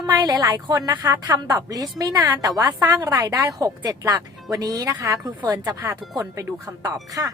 ำไมหลาย ๆ คนนะคะทำดอบลิสต์ไม่นานแต่ว่าสร้างรายได้ 6-7 หลัก วันนี้นะคะ ครูเฟิร์นจะพาทุกคนไปดูคำตอบค่ะ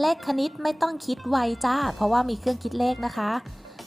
เลขคณิตไม่ต้องคิดไวจ้า เพราะว่ามีเครื่องคิดเลขนะคะ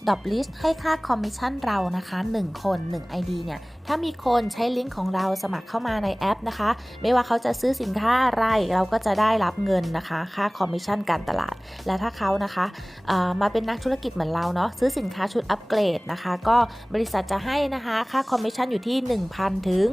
ดอบลิสให้ค่าคอมมิชชั่นเรานะคะ 1 คน 1 ID เนี่ย ถ้ามีคนใช้ลิงก์ของเราสมัครเข้ามาในแอปนะคะ ไม่ว่าเขาจะซื้อสินค้าอะไร เราก็จะได้รับเงินนะคะ ค่าคอมมิชชั่นการตลาด และถ้าเขานะคะมาเป็นนักธุรกิจเหมือนเราเนาะ ซื้อสินค้าชุดอัปเกรดนะคะ ก็บริษัทจะให้นะคะ ค่าคอมมิชชั่นอยู่ที่ 1,000 ถึง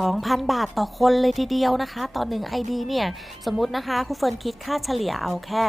2,000 บาทต่อคนเลยทีเดียวนะคะ ต่อ1 ID เนี่ย สมมตินะคะครูเฟิร์นคิดค่าเฉลี่ยเอาแค่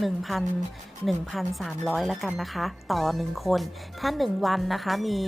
1,000 1,300 แล้วกันนะคะ ต่อ1 คน ถ้า 1 วันนะคะมี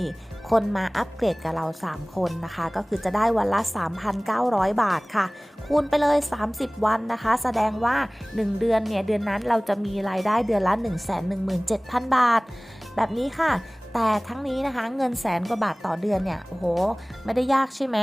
คนมาอัปเกรดกับเรา 3 คนนะคะ ก็คือจะได้วันละ 3,900 บาทค่ะ คูณไปเลย 30 วันนะคะ แสดงว่า 1 เดือนเนี่ย เดือนนั้นเราจะมีรายได้เดือนละ 117,000 บาท แบบนี้ค่ะ แต่ทั้งนี้นะคะเงินแสนกว่าบาทต่อเดือนเนี่ย โอ้โห ไม่ได้ยากใช่ไหม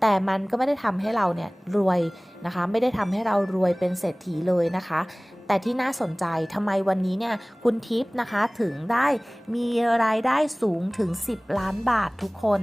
แต่มันก็ไม่ได้ทำให้เราเนี่ยรวยนะคะ ไม่ได้ทำให้เรารวยเป็นเศรษฐีเลยนะคะ แต่ที่น่าสนใจทำไมวันนี้เนี่ยคุณทิพย์นะคะถึงได้มีรายได้สูงถึง 10 ล้านบาททุกคน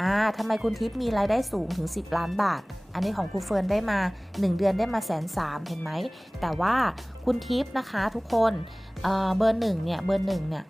อ่าทำไมคุณทิพย์มีรายได้สูงถึง 10 ล้านบาท อันนี้ของครูเฟิร์นได้มา 1 เดือนได้มาแสนสามเห็นไหม แต่ว่าคุณทิพย์นะคะทุกคนเอ่อเบอร์หนึ่งเนี่ยเบอร์หนึ่งเนี่ย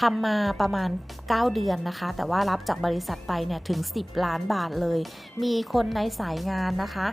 ทำมาประมาณ 9 เดือนนะคะ แต่ว่ารับจากบริษัทไปเนี่ยถึง 10 ล้านบาทเลย มีคนในสายงานนะคะ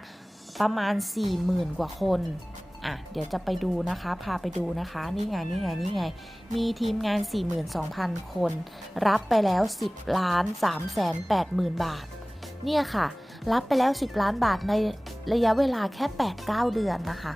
ประมาณ 40,000 กว่าคน อะเดี๋ยวจะไปดูนะคะ พาไปดูนะคะ นี่ไงนี่ไงนี่ไง มีทีมงาน 42,000 คน รับไปแล้ว 10ล้าน3 8 0 0 0 0 บาท เนี่ยค่ะ รับไปแล้ว 10 ล้านบาทในระยะเวลาแค่ 8-9 เดือนนะคะ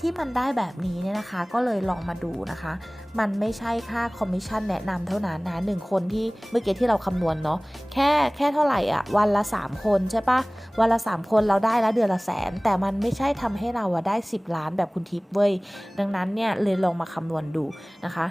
ที่มันได้แบบนี้เนี่ยนะคะ ก็เลยลองมาดูนะคะ มันไม่ใช่ค่าคอมมิชชั่นแนะนำเท่านั้นนะหนึ่งคนที่เมื่อกี้ที่เราคำนวณเนาะแค่แค่เท่าไหร่อะวันละ 3 คนใช่ปะวันละ 3 คนเราได้ละเดือนละแสน แต่มันไม่ใช่ทำให้เราอะได้ 10 ล้านแบบคุณทิพย์เว้ย ดังนั้นเนี่ยเลยลองมาคำนวณดูนะคะ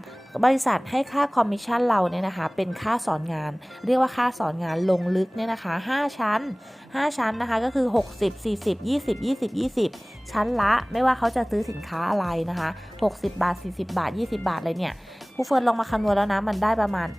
บริษัทให้ค่าคอมมิชชั่นเราเนี่ยนะคะเป็นค่าสอนงาน เรียกว่าค่าสอนงานลงลึกเนี่ยนะคะ 5 ชั้น 5 ชั้นนะคะก็คือ 60 40 20 20 20 ชั้นละไม่ว่าเขาจะซื้อสินค้าอะไรนะคะ 60 บาท 40 บาท 20 บาทเลยเนี่ยผู้เฟิร์นลองมาคำนวณแล้วนะ มันได้ประมาณ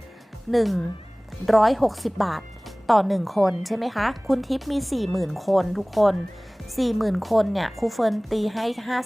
160 บาทต่อ 1 คนใช่ไหมคะ คุณทิพย์มี 40,000 คนทุกคน 40,000 คนเนี่ยครูเฟิร์นตีให้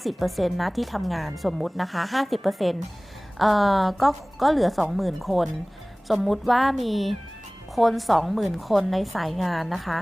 50%นะที่ทำงานสมมุตินะคะ 50%เอ่อก็ก็เหลือ 20,000 คน สมมุติว่ามีคน 20,000 คนในสายงานนะคะ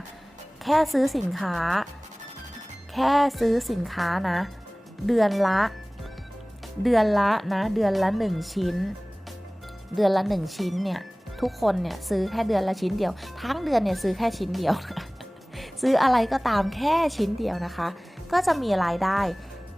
แค่ซื้อสินค้า แค่ซื้อสินค้านะ เดือนละ เดือนละนะเดือนละ 1 ชิ้น เดือนละ 1 ชิ้นเนี่ยทุกคนเนี่ยซื้อแค่เดือนละชิ้นเดียว ทั้งเดือนเนี่ยซื้อแค่ชิ้นเดียว ซื้ออะไรก็ตามแค่ชิ้นเดียวนะคะ ก็จะมีรายได้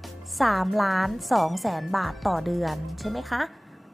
3ล้าน2แสนบาทต่อเดือนใช่ไหมคะ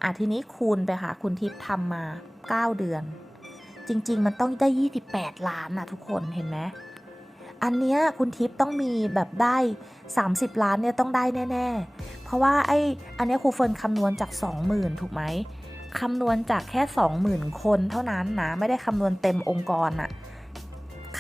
อะทีนี้คูณไปค่ะคุณทิพย์ทำมา 9 เดือน จริง ๆ มันต้องได้ 28 ล้านนะทุกคนเห็นไหมอันเนี้ยคุณทิพย์ต้องมีแบบได้ 30 ล้านเนี่ยต้องได้แน่ ๆ เพราะว่าไอ้อันเนี้ยครูเฟิร์นคำนวณจาก 20,000 ถูกไหมคำนวณจากแค่ 20,000 คนเท่านั้นนะไม่ได้คำนวณเต็มองค์กรอะ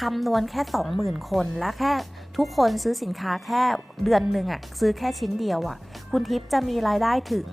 คำนวณแค่ 20,000 คนและแค่ทุกคนซื้อสินค้าแค่เดือนหนึ่งอะซื้อแค่ชิ้นเดียวอะคุณทิพย์จะมีรายได้ถึง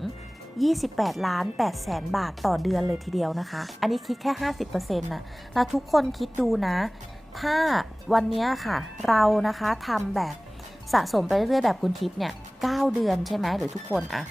28 ล้าน8แสนบาทต่อเดือนเลยทีเดียวนะคะ อันนี้คิดแค่ 50%นะแล้วทุกคนคิดดูนะ ถ้าวันเนี้ยค่ะ เรานะคะทำแบบ สะสมไปเรื่อยๆแบบคุณทิพย์เนี่ย9เดือนใช่ไหมหรือทุกคนอะ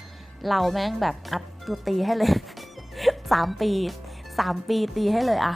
เราแม่งแบบอัพตัวตีให้เลย 3 ปี 3 ปีตีให้เลยอะ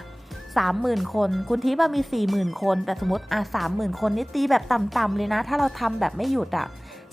30,000 คน คุณทิพย์อะมี 40,000 คน แต่สมมติอะ30,000 คนนี่ตีแบบต่ำๆเลยนะ ถ้าเราทำแบบไม่หยุดอะ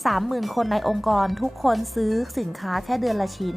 30,000 คนในองค์กรทุกคนซื้อสินค้าแค่เดือนละชิ้น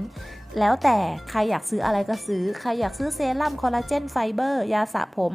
แล้วแต่ใครอยากซื้ออะไรก็ซื้อ ใครอยากซื้อเซรั่มคอลลาเจนไฟเบอร์ ยาสระผม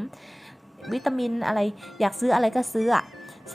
วิตามินอะไร อยากซื้ออะไรก็ซื้ออะ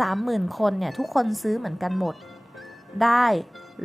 30,000 คนเนี่ยทุกคนซื้อเหมือนกันหมด ได้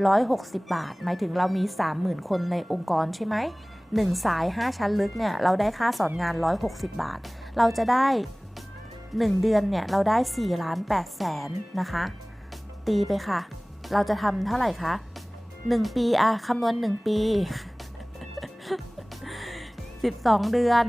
160 บาท หมายถึงเรามี 30,000 คนในองค์กรใช่ไหม1สาย 5 ชั้นลึกเนี่ยเราได้ค่าสอนงาน 160 บาท เราจะได้ 1 เดือนเนี่ยเราได้4ล้าน8แสนนะคะ ตีไปค่ะ เราจะทำเท่าไหร่คะ 1 ปีอะคำนวณ 1 ปี 12 เดือน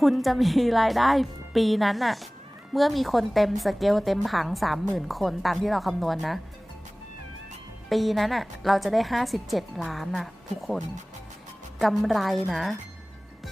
คุณจะมีรายได้ปีนั้นอะ เมื่อมีคนเต็มสเกลเต็มผัง 30,000 คนตามที่เราคำนวณนะ ปีนั้นอะเราจะได้ 57 ล้านอะทุกคนกำไรนะ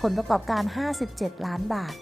ผลประกอบการ 57 ล้านบาท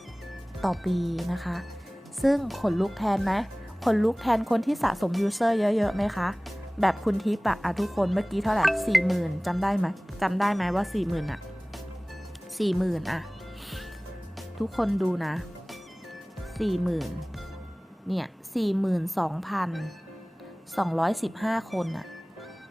ต่อปีนะคะ ซึ่งขนลุกแทนไหมขนลุกแทนคนที่สะสมยูเซอร์เยอะๆไหมคะ แบบคุณทิปอะอะทุกคนเมื่อกี้เท่าไหร่สี่หมื่นจำได้ไหมจำได้ไหมว่าสี่หมื่นอะสี่หมื่นอะทุกคนดูนะ สี่หมื่นเนี่ยสี่หมื่นสองพันสองร้อยสิบห้าคนอะ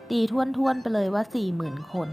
ตีท่วนๆไปเลยว่าสี่หมื่นคน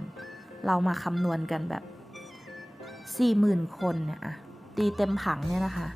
เรามาคำนวณกันแบบสี่หมื่นคนเนี่ยอะตีเต็มผังเนี่ยนะคะ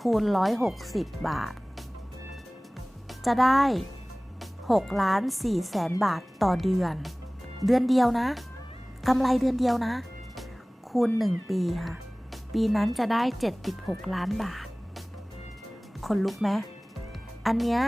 คูณร้อยหกสิบบาท จะได้6ล้าน4แสนบาทต่อเดือน เดือนเดียวนะกำไรเดือนเดียวนะ คูณ1ปีค่ะ ปีนั้นจะได้76ล้านบาท คนลุกไหมอันเนี้ย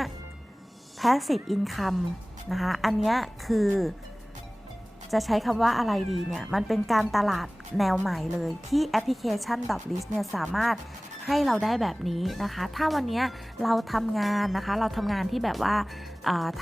passive income นะคะ อันเนี้ยคือจะใช้คำว่าอะไรดีเนี่ย มันเป็นการตลาดแนวใหม่เลยที่แอปพลิเคชัน d o p List เนี่ยสามารถให้เราได้แบบนี้นะคะ ถ้าวันนี้เราทำงานนะคะ เราทำงานที่แบบว่า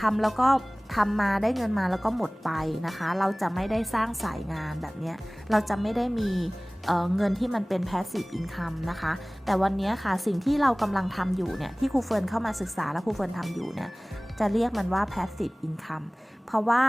ทำแล้วก็ทำมาได้เงินมาแล้วก็หมดไปนะคะ เราจะไม่ได้สร้างสายงานแบบนี้ เราจะไม่ได้มี เเงินที่มันเป็น passive income นะคะ แต่วันนี้ค่ะสิ่งที่เรากำลังทำอยู่เนี่ยที่ครูเฟิร์นเข้ามาศึกษาและครูเฟิร์นทำอยู่เนี่ยจะเรียกมันว่า passive income เพราะว่า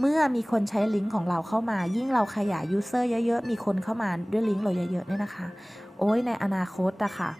เมื่อมีคนใช้ลิงก์ของเราเข้ามา ยิ่งเราขยาย user เยอะๆ มีคนเข้ามาด้วยลิงก์เราเยอะๆเนี่ยนะคะ โอ้ยในอนาคตอะค่ะ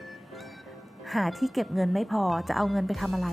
หาที่เก็บเงินไม่พอจะเอาเงินไปทำอะไร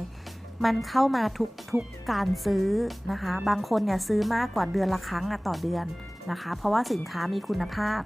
มันเข้ามาทุกทุกการซื้อนะคะ บางคนเนี่ยซื้อมากกว่าเดือนละครั้งอะต่อเดือน นะคะ เพราะว่าสินค้ามีคุณภาพ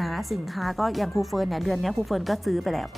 นะสินค้าก็อย่างครูเฟิร์นเนี่ยเดือนนี้ครูเฟิร์นก็ซื้อไปแล้ว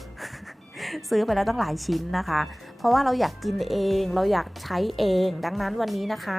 ซื้อไปแล้วตั้งหลายชิ้นนะคะ เพราะว่าเราอยากกินเอง เราอยากใช้เอง ดังนั้นวันนี้นะคะ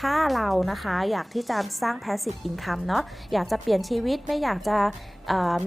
ถ้าเรานะคะอยากที่จะสร้าง passive income เนาะอยากจะเปลี่ยนชีวิตไม่อยากจะ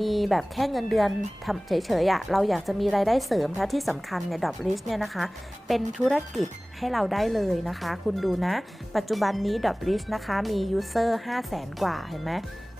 มีแบบแค่เงินเดือนทำเฉยๆอะเราอยากจะมีรายได้เสริมและที่สำคัญเนี่ยดอ p list เนี่ยนะคะ เป็นธุรกิจให้เราได้เลยนะคะ คุณดูนะ ปัจจุบันนี้ดอ p list นะคะมี user 5 0 0แสนกว่าเห็นไหม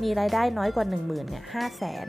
มีรายได้น้อยกว่า 10,000เนี่ย5 0 0แสน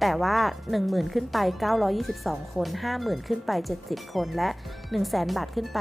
แต่ว่า 10,000 ขึ้นไป 922 คน 50,000 ขึ้นไป 70 คน และ 1 0 0 0 0 0 บาทขึ้นไป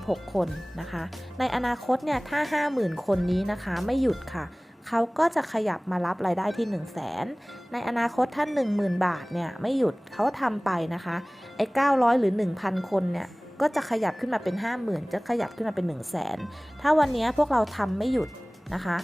76 คนนะคะ ในอนาคตเนี่ยถ้า 50,000 คนนี้นะคะไม่หยุดค่ะ เขาก็จะขยับมารับรายได้ที่ 1 0 0 0 0แสนในอนาคตถ้า10,000 บาทเนี่ยไม่หยุดเขาทำไปนะคะไอ้900 หรือ 1,000 คนเนี่ยก็จะขยับขึ้นมาเป็น 50,000 จะขยับขึ้นมาเป็น 1 0 0 0 0แสนถ้าวันนี้พวกเราทำไม่หยุดนะคะ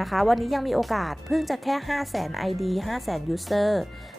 นะคะ วันนี้ยังมีโอกาสเพิ่งจะแค่ 5 0 0 0 0 0 ID 5 0 0 0 0 user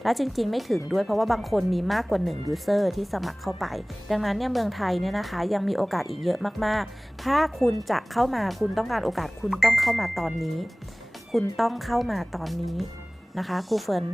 และจริงๆ ไม่ถึงด้วยเพราะว่าบางคนมีมากกว่า 1 user ที่สมัครเข้าไป ดังนั้นเนี่ยเมืองไทยเนี่ยนะคะ ยังมีโอกาสอีกเยอะมากๆ ถ้าคุณจะเข้ามาคุณต้องการโอกาสคุณต้องเข้ามาตอนนี้ คุณต้องเข้ามาตอนนี้นะคะครูเฟิร์น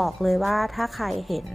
บอกเลยว่าถ้าใครเห็น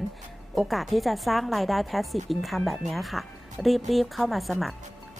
โอกาสที่จะสร้างรายได้ passive income แบบนี้ค่ะ รีบๆเข้ามาสมัคร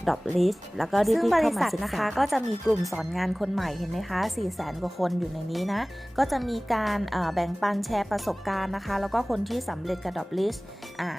ดอ p ลิสแล้วก็รีซึ่งบบๆริเข้ามาษัทศึกนะคะษาก็จะมีกลุ่มสอนงานคนใหม่เห็นไหมคะ4 0 0แสนกว่าคนอยู่ในนี้นะ ก็จะมีการเอ่อแบ่งปันแชร์ประสบการณ์นะคะ แล้วก็คนที่สำเร็จกับดอ p ลิสอ่า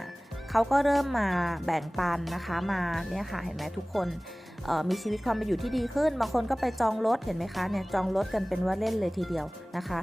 เขาก็เริ่มมาแบ่งปันนะคะมาเนี่ยค่ะเห็นไหมทุกคนเอ่อ มีชีวิตความเป็นอยู่ที่ดีขึ้น บางคนก็ไปจองรถเห็นไหมคะเนี่ยจองรถกันเป็นว่าเล่นเลยทีเดียวนะคะ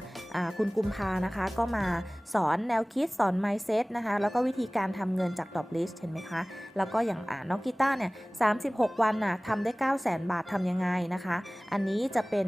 คุณกุมภานะคะก็มาสอนแนวคิดสอน mindset นะคะแล้วก็วิธีการทำเงินจากดอ p ลิสเห็นไหมคะแล้วก็อย่างน้องกีตาร์เนี่ย36วันน่ะทำได้ 9 0 0 0 0 0บาททำยังไงนะคะ อันนี้จะเป็น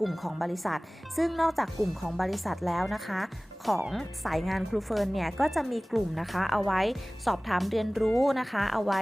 กลุ่มของบริษัท ซึ่งนอกจากกลุ่มของบริษัทแล้วนะคะของสายงานครูเฟิร์นเนี่ยก็จะมีกลุ่มนะคะเอาไว้สอบถามเรียนรู้นะคะ เอาไว้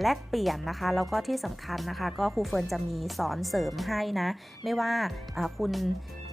แลกเปลี่ยนนะคะแล้วก็ที่สำคัญนะคะ ก็ครูเฟิร์นจะมีสอนเสริมให้นะ ไม่ว่าคุณ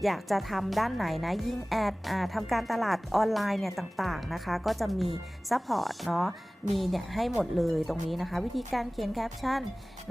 อยากจะทำด้านไหนนะ ยิ่งแอดอทำการตลาดออนไลน์เนี่ยต่างๆนะคะ ก็จะมีซัพพอร์ตเนาะมีเนี่ยให้หมดเลยตรงนี้นะคะ วิธีการเขียนแคปชั่น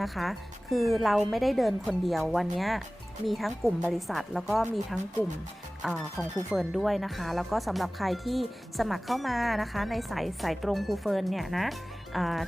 นะคะ คือเราไม่ได้เดินคนเดียววันเนี้ย มีทั้งกลุ่มบริษัท แล้วก็มีทั้งกลุ่มอของครูเฟิร์นด้วยนะคะ แล้วก็สำหรับใครที่สมัครเข้ามานะคะ ในสายสายตรงครูเฟิร์นเนี่ยนะ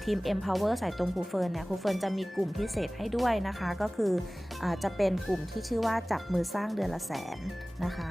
ทีม Empower สายตรงครูเฟิร์นเนี่ยครูเฟิร์นจะมีกลุ่มพิเศษให้ด้วยนะคะ ก็คืออจะเป็นกลุ่มที่ชื่อว่าจับมือสร้างเดือนละแสนนะคะ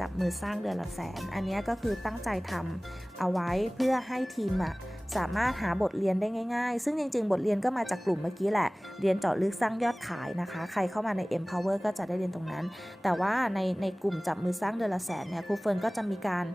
จับมือสร้างเดือนละแสน อันนี้ก็คือตั้งใจทำเอาไว้เพื่อให้ทีมอะ สามารถหาบทเรียนได้ง่าย ๆ ซึ่งจริง ๆ บทเรียนก็มาจากกลุ่มเมื่อกี้แหละ เรียนเจาะลึกสร้างยอดขายนะคะ ใครเข้ามาใน Empower ก็จะได้เรียนตรงนั้น แต่ว่าในในกลุ่มจับมือสร้างเดือนละแสนเนี่ยครูเฟิร์นก็จะมีการ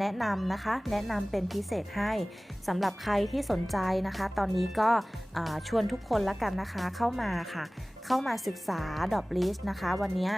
แนะนำนะคะ แนะนำเป็นพิเศษให้สำหรับใครที่สนใจนะคะ ตอนนี้ก็ชวนทุกคนละกันนะคะเข้ามาค่ะ เข้ามาศึกษาดอ p ลิสนะคะ วันนี้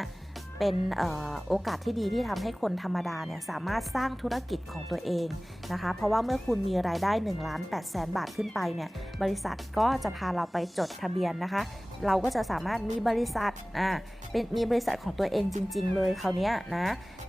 เป็นออโอกาสที่ดีที่ทำให้คนธรรมดาเนี่ยสามารถสร้างธุรกิจของตัวเองนะคะ เพราะว่าเมื่อคุณมีรายได้1ล้าน8แสนบาทขึ้นไปเนี่ยบริษัทก็จะพาเราไปจดทะเบียนนะคะ เราก็จะสามารถมีบริษัทอ่าเป็นมีบริษัทของตัวเองจริง ๆ เลยคราวนี้นะ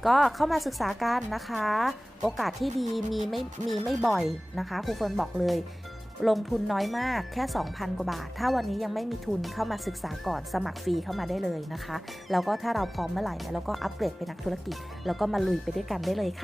ก็เข้ามาศึกษากันนะคะ โอกาสที่ดีมีไม่มีไม่บ่อยนะคะครูเฟิร์นบอกเลย ลงทุนน้อยมากแค่ 2,000 กว่าบาท ถ้าวันนี้ยังไม่มีทุนเข้ามาศึกษาก่อนสมัครฟรีเข้ามาได้เลยนะคะ แล้วก็ถ้าเราพร้อมเมื่อไหร่เนี่ยเราก็อัปเกรดเป็นนักธุรกิจ แล้วก็มาลุยไปด้วยกันได้เลยค่ะ